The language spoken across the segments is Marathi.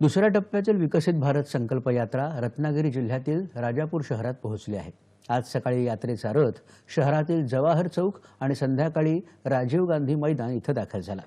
दुसऱ्या टप्प्यातील विकसित भारत संकल्प यात्रा रत्नागिरी जिल्ह्यातील राजापूर शहरात पोहोचली आहे. आज सकाळी यात्रेचा रथ शहरातील जवाहर चौक आणि संध्याकाळी राजीव गांधी मैदान इथं दाखल झाला.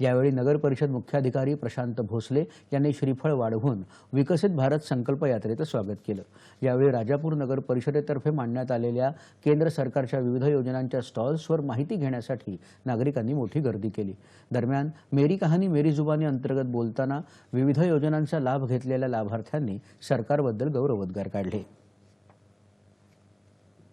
यावेळी नगर परिषद मुख्याधिकारी प्रशांत भोसले यांनी श्रीफळ वाढवून विकसित भारत संकल्प यात्रेचं स्वागत केलं. यावेळी राजापूर नगर परिषदेतर्फे मांडण्यात आलेल्या केंद्र सरकारच्या विविध योजनांच्या स्टॉल्सवर माहिती घेण्यासाठी नागरिकांनी मोठी गर्दी केली. दरम्यान मेरी कहाणी मेरी जुबानी अंतर्गत बोलताना विविध योजनांचा लाभ घेतलेल्या लाभार्थ्यांनी सरकारबद्दल गौरवोद्गार काढले.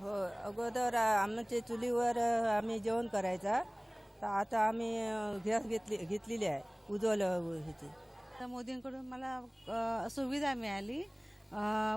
हो अगोदर आमच्या चुलीवर आम्ही जेवण करायचा. तर आता आम्ही गॅस घेतली घेतलेली आहे उज्ज्वल ह्याची. तर मोदींकडून मला सुविधा मिळाली.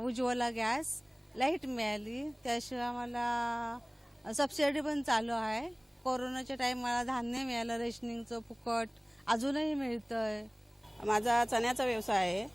उज्ज्वला गॅस लाइट मिळाली. त्याशिवाय मला सबसिडी पण चालू आहे. कोरोनाच्या टाइमाला धान्य मिळालं रेशनिंगचं फुकट अजूनही मिळतंय. माझा चण्याचा व्यवसाय आहे.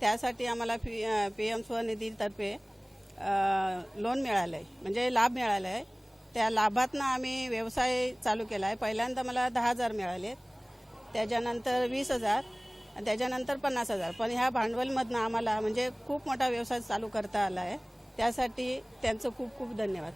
त्यासाठी आम्हाला पी पी एम स्वनिधीतर्फे लोन मिळालं आहे म्हणजे लाभ मिळाला आहे त्या लाभातनं आम्ही व्यवसाय चालू केला आहे पहिल्यांदा मला दहा हजार मिळाले त्याच्यानंतर वीस हजार त्याच्यानंतर पन्नास हजार. पण ह्या भांडवलमधनं आम्हाला म्हणजे खूप मोठा व्यवसाय चालू करता आला आहे त्यासाठी त्यांचं खूप खूप धन्यवाद.